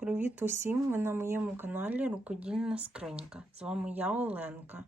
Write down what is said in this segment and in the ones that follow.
Привіт усім! Ви на моєму каналі Рукодільна Скринька. З вами я Оленка.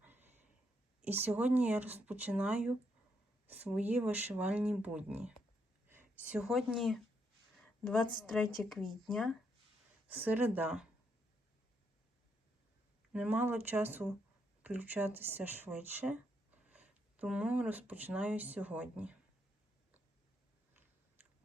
І сьогодні я розпочинаю свої вишивальні будні. Сьогодні 23 квітня, середа. Немало часу включатися швидше, тому розпочинаю сьогодні.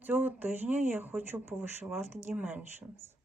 Цього тижня я хочу повишивати Dimensions.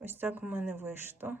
Ось так у мене вийшло.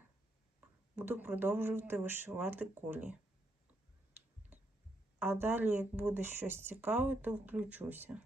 Буду продовжувати вишивати кулі. А далі, як буде щось цікаве, то включуся.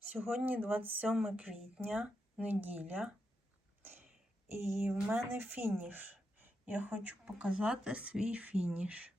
Сьогодні 27 квітня, неділя, і в мене фініш. Я хочу показати свій фініш.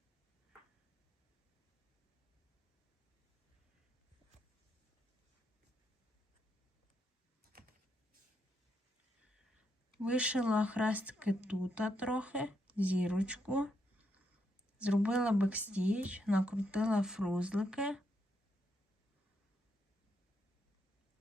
Вишила хрестики тут трохи, зірочку, зробила бекстіч, накрутила фрузлики,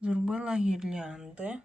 зробила гірлянди.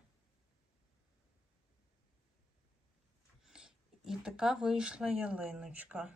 І така вийшла ялиночка.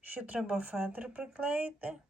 Ще треба фетр приклеїти,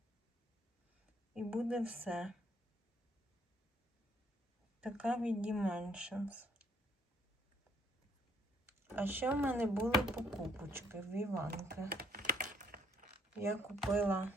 і буде все. Така від Dimensions. А ще в мене були покупочки в Іванки. Я купила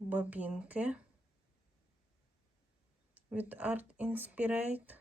бобінки від Art Inspirate.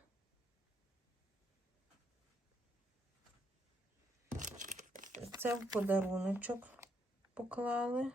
Це в подаруночок поклали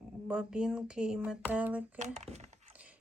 бобінки і метелики.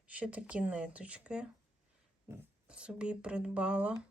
Ще такі ниточки собі придбала.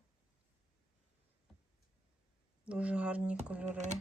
Дуже гарні кольори.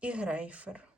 І грейфер.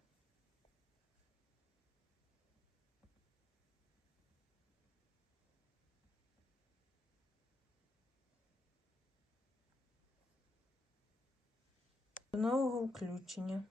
До нового включення.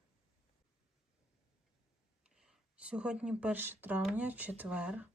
Сьогодні 1 травня, четвер.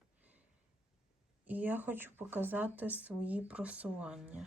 І я хочу показати свої просування.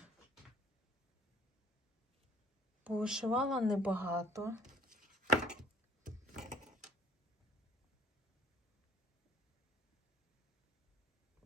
Повишивала небагато.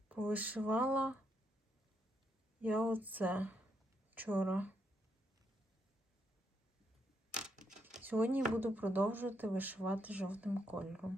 Повишивала я оце вчора. Сьогодні буду продовжувати вишивати жовтим кольором.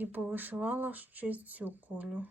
І повишивала ще цю кулю.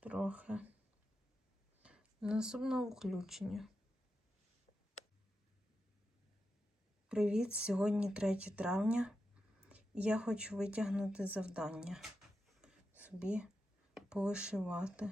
Трохи. Наступне включення. Привіт! Сьогодні 3 травня. Я хочу витягнути завдання. Собі повишивати.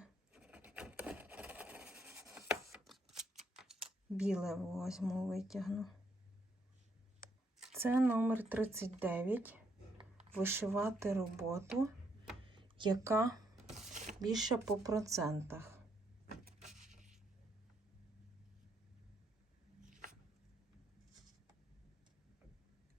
Біле возьму, витягну. Це номер 39. Вишивати роботу, яка більше по процентах.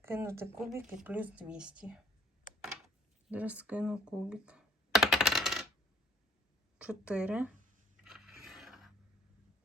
Кинути кубик і плюс 200. Зараз кину кубик. 4.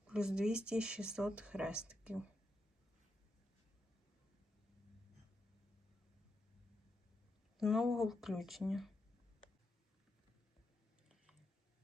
Плюс 200 600 хрестиків. Нового включення.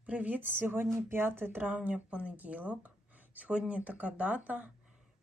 Привіт! Сьогодні 5 травня понеділок. Сьогодні така дата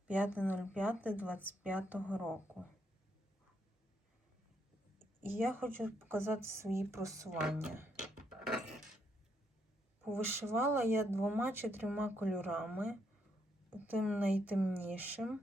5.05.25 року. І я хочу показати свої просування. Повишивала я двома чи трьома кольорами, тим найтемнішим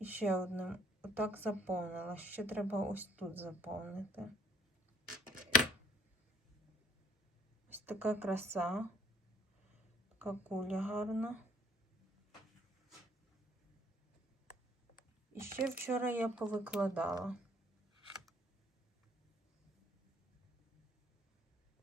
і ще одним отак заповнила. Ще треба ось тут заповнити. Ось така краса, така куля гарна. І ще вчора я повикладала.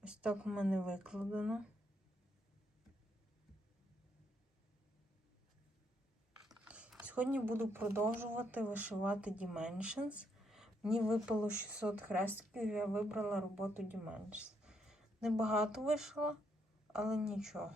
Ось так у мене викладено. Сьогодні буду продовжувати вишивати Dimensions. Мені випало 600 хрестиків, я вибрала роботу Dimensions. Небагато вийшло, але нічого.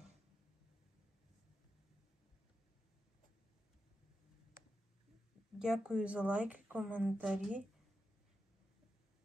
Дякую за лайки, коментарі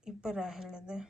і перегляди.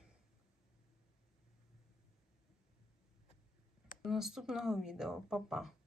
До наступного відео. Па-па!